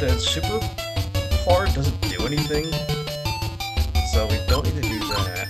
the super hard doesn't do anything. So we don't need to do that.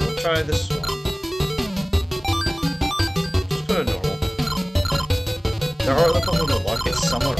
We'll try this one. Just put a normal. There are a couple of luck, it's somewhat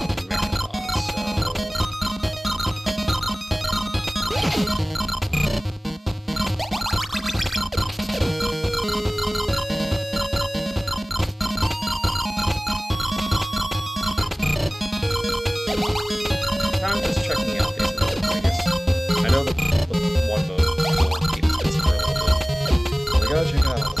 check out.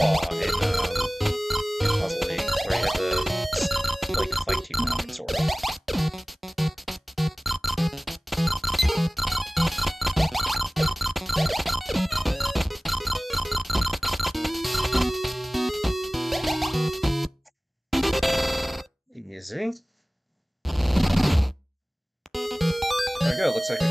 Oh,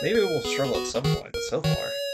Maybe we'll struggle at some point, but so far.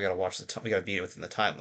We gotta watch the time. We gotta beat it within the time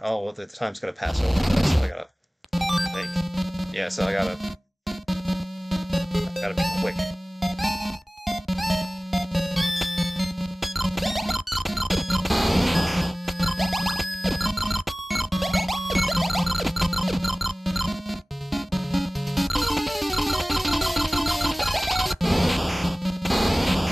Oh, well, the time's gonna pass over, so I gotta think. Yeah, so I gotta.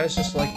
You guys just like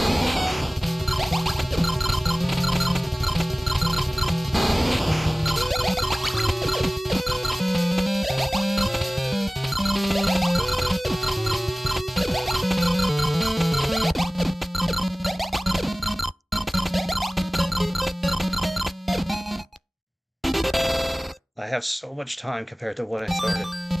have so much time compared to when I started.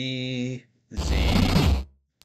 E Z.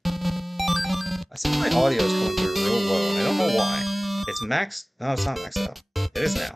I think my audio is coming through real low, and I don't know why. It's max. No, it's not maxed out. It is now.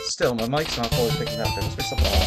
Still, my mic's not fully picking up. There must be something wrong.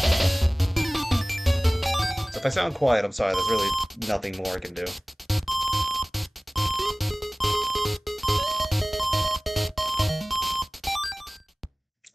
So if I sound quiet, I'm sorry. There's really nothing more I can do.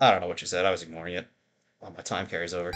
I don't know what you said. I was ignoring it. Oh, my time carries over.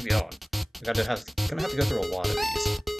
Keep going. I gotta have, gonna have to go through a lot of these.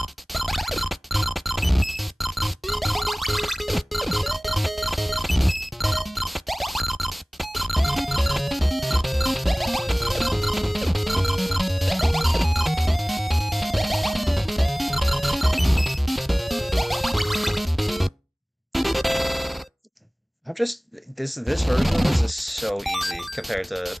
Compared to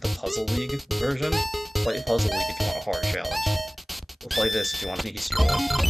the Puzzle League version. Play Puzzle League if you want a hard challenge. Play this if you want an easier one.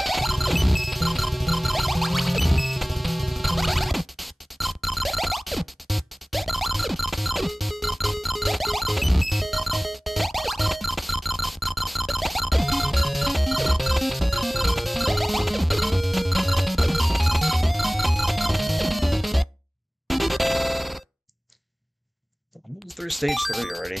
Stage three already.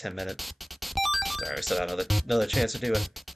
10 minute. Sorry, we still got another, another chance to do it.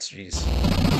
11 minutes.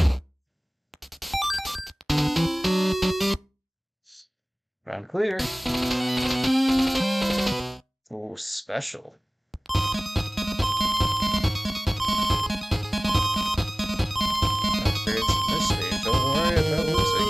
Round clear. Oh, special. Experience this stage. Don't worry about losing.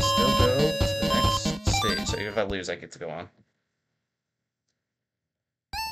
Still go to the next stage. So if I lose, I get to go on.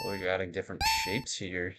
Oh, you're adding different shapes here.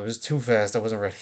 It was too fast. I wasn't ready.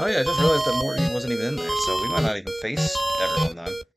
Oh yeah, I just realized that Morty wasn't even in there, so we might not even face everyone then.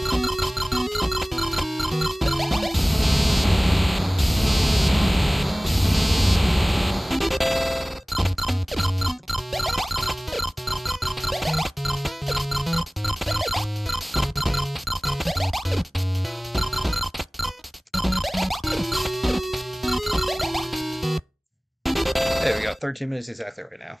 13 minutes exactly right now.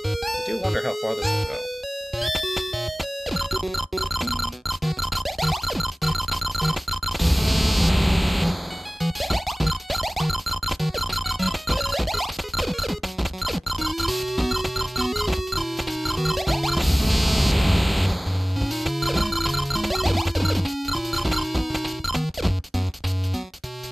I do wonder how far this will go.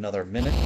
another minute.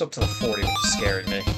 almost up to the 40, which scared me.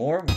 more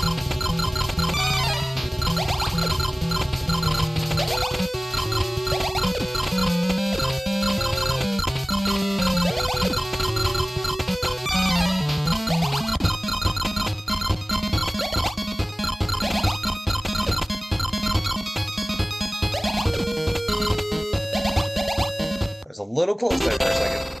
a little close there for a second.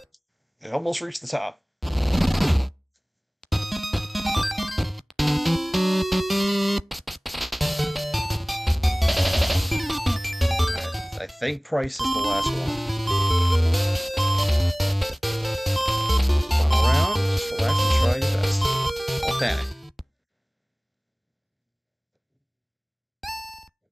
It almost reached the top. I think Pryce is the last one.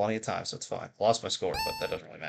Plenty of time, so it's fine. Lost my score, but that doesn't really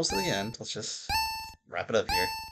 almost to the end. Let's just wrap it up here.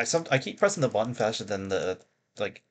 I some I keep pressing the button faster than the like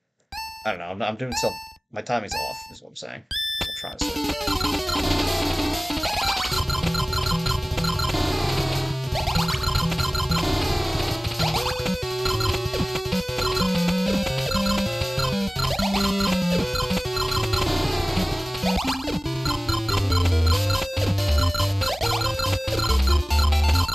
I don't know. I'm, I'm doing some. My timing's off. Is what I'm saying. I'm trying to say.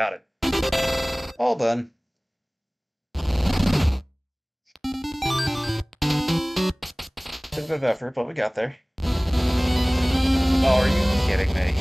Got it. All done. A bit of effort, but we got there. Oh, are you kidding me?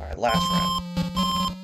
Alright, last round.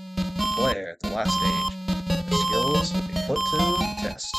Blair at the last stage. Skills will be put to the test.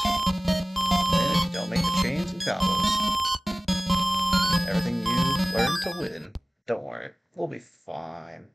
Learn to win, don't worry, we'll be fine.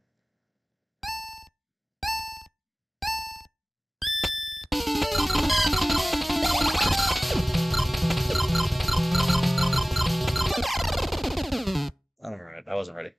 Alright, I wasn't ready.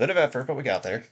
Bit of effort, but we got there.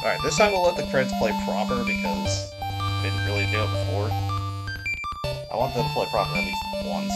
Alright, this time we'll let the creds play proper because I didn't really do it before. I want them to play proper at least once.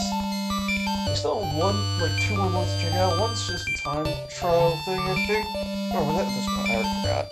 We still have one, like two more months to check out. One's just a time trial thing, I think. Or was that this one? I already forgot.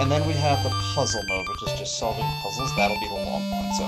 And then we have the puzzle mode, which is just solving puzzles. That'll be the long one, so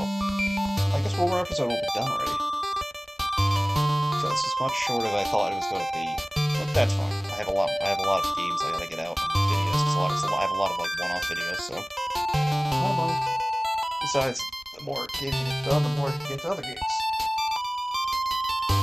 I guess one more episode will be done already. Much shorter than I thought it was going to be, but that's fine. I have a lot. I have a lot of games I gotta get out and videos. Cause a lot, I have a lot of like one-off videos, so. I. Besides, the more games you get done, the more you get to other games.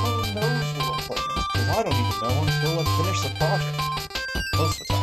Who knows what I'll play next? Because I don't even know until I finish the project. Most of the time.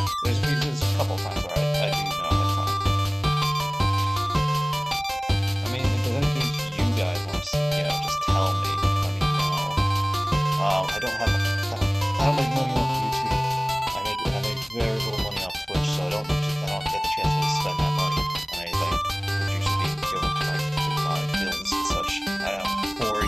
I make money off YouTube. I make, I make very little money off Twitch, so I don't, I don't get the chance to spend that money on anything, which usually be going to like to my bills and such. I know, Corey.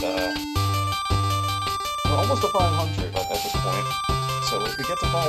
Uh, we're almost to 500 at, at this point. So if we get to 500,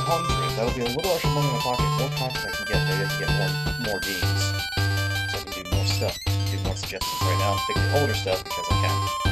that'll be a little extra money in my pocket, more content I can get, maybe I can get more more games. So I can do more stuff, do more suggestions right now, the older stuff because I can.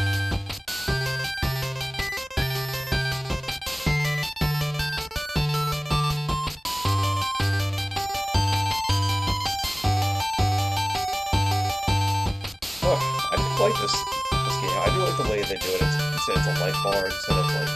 Light bar instead of like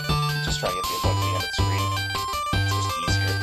just trying to get the above the end of the screen. It's just easier.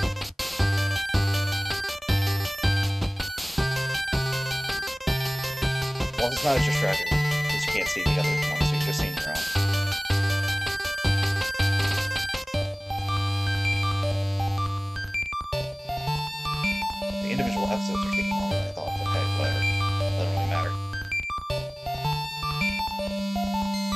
Well, it's not as distracting because you can't see the other one,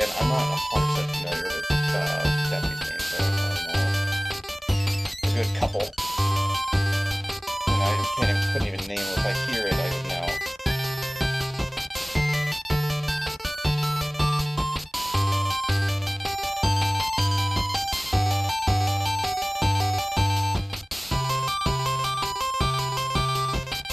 again, I'm not 100% familiar with uh, Deputy's name, so a good couple. And I can't even, couldn't even name it if I hear